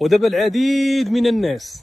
ودابا العديد من الناس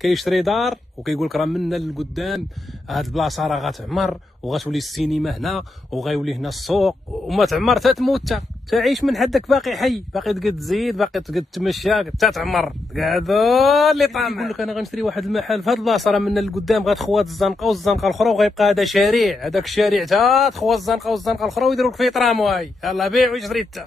كيشري دار وكيقول لك راه منا للقدام هاد البلاصة راه غتعمر وغتولي السينما هنا وغيولي هنا السوق وما تعمر تتموت تعيش من حدك باقي حي باقي تقد تزيد باقي تقد تمشى حتى تعمر. هذا اللي طامع يقول لك أنا غنشري واحد المحل في هاد البلاصة راه منا للقدام غتخوات الزنقة والزنقة الأخرى وغيبقى هذا شارع. هذاك الشارع تا تخوى الزنقة والزنقة الأخرى ويديروا لك فيه ترامواي. يلاه بيع ويشري انت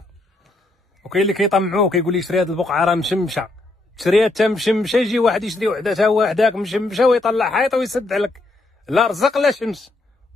وكاين اللي كيطمعوه كيقول لي شري هاد البقعة راه مشمشة. شريها تا مشمشة يجي واحد يشري وحدة تا وحداك مشمشة ويطلع حيط ويسد عليك. لا رزق لا شمس.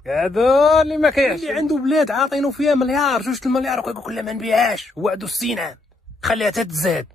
هذا اللي ما كاينش. اللي عنده بلاد عاطينو فيها مليار جوج المليار وكيقول لك لا ما نبيعهاش. وعدو السين عام خليها تتزاد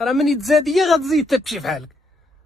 راه من يتزاد هي غتزيد تمشي في حالك.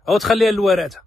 أو تخليها للورثه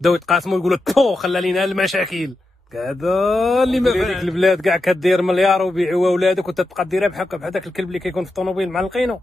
بداو يتقاسموا يقولوا بو خلى لينا المشاكل. هذا اللي ما ديك البلاد كاع كدير مليار وبيعوا ولادك وتبقى ديرها بحال بحال داك الكلب اللي كيكون في الطوموبيل معلقينو.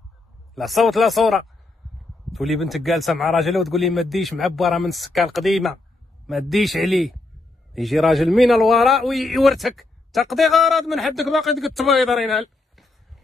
لا صوت لا صورة. تولي بنتك جالسه مع راجلها وتقول لي ما ديش مع با راه من السكة القديمة. ما ديش عليه يجي راجل من الوراء ويورثك. تقضي غرض من حدك باقي ديك التبيض رينال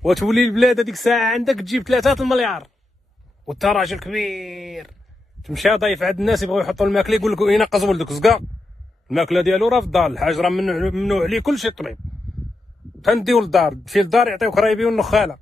وتولي البلاد هذيك الساعة عندك تجيب ثلاثة المليار. وانت راجل كبير. تمشي ضيف عند الناس يبغوا يحطوا الماكلة يقول لك ينقص ولدك زكا الماكلة ديالو راه في الدار الحاج راه ممنوع عليه كل شيء الطبيب. تنديو للدار تمشي للدار يعطيوك رايبي والنخالة.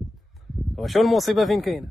وشو المصيبة فين كاينة؟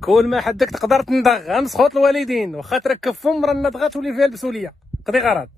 كل ما حدك تقدر تندغ امس خوت الوالدين. واخا تركب فم راه الندغه تولي فيها المسؤوليه قضي غرض.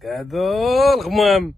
كادو الغمام.